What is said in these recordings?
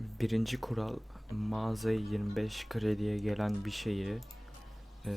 Birinci kural mağazaya 25 krediye gelen bir şeyi eee,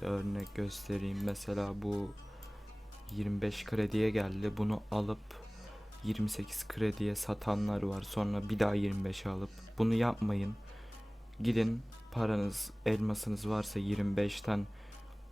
örnek göstereyim. Mesela bu 25 krediye geldi. Bunu alıp 28 krediye satanlar var. Sonra bir daha 25'e alıp bunu yapmayın. Gidin paranız, elmasınız varsa 25'ten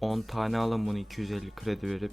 10 tane alın bunu 250 kredi verip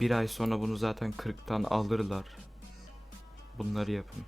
bir ay sonra bunu zaten 40'tan alırlar. Bunları yapın.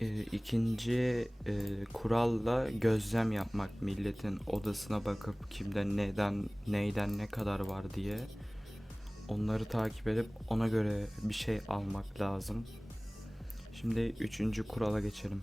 Ee, ikinci e, kuralla gözlem yapmak milletin odasına bakıp kimden neden neyden ne kadar var diye onları takip edip ona göre bir şey almak lazım. Şimdi üçüncü kurala geçelim.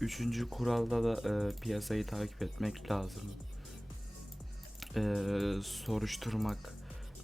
Üçüncü kuralda da e, piyasayı takip etmek lazım. E, soruşturmak.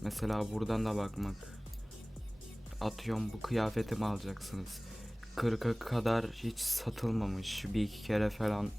Mesela buradan da bakmak. Atıyorum bu kıyafeti mi alacaksınız? 40'a kadar hiç satılmamış. Bir iki kere falan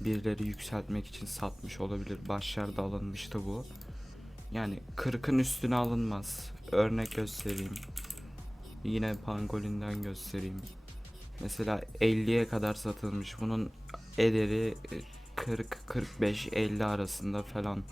birileri yükseltmek için satmış olabilir. Başlarda alınmıştı bu. Yani 40'ın üstüne alınmaz. Örnek göstereyim. Yine pangolinden göstereyim. Mesela 50'ye kadar satılmış. Bunun ederi e, 40 45 50 arasında falan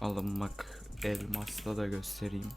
alınmak. Elmasla da göstereyim.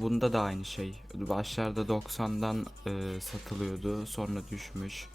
Bunda da aynı şey. Başlarda 90'dan e, satılıyordu. Sonra düşmüş.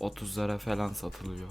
30'lara falan satılıyor.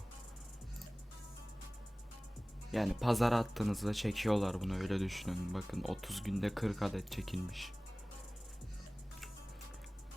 Yani pazar attığınızda çekiyorlar bunu öyle düşünün. Bakın 30 günde 40 adet çekilmiş.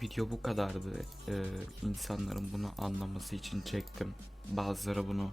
Video bu kadardı. Ee, insanların bunu anlaması için çektim. Bazıları bunu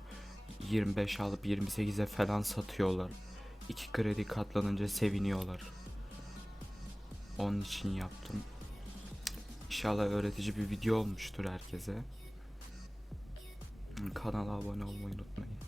25 alıp 28'e falan satıyorlar. İki kredi katlanınca seviniyorlar. Onun için yaptım. İnşallah öğretici bir video olmuştur herkese. Kanala abone olmayı unutmayın.